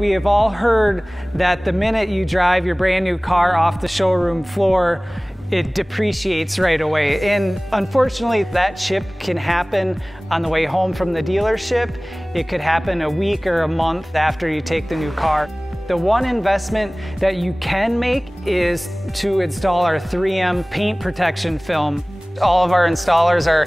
We have all heard that the minute you drive your brand new car off the showroom floor, it depreciates right away. And unfortunately, that chip can happen on the way home from the dealership. It could happen a week or a month after you take the new car. The one investment that you can make is to install our 3M paint protection film. All of our installers are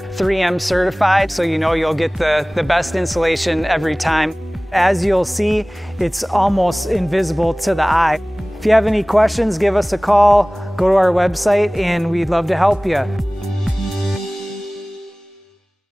3M certified, so you know you'll get the, the best insulation every time. As you'll see, it's almost invisible to the eye. If you have any questions, give us a call, go to our website, and we'd love to help you.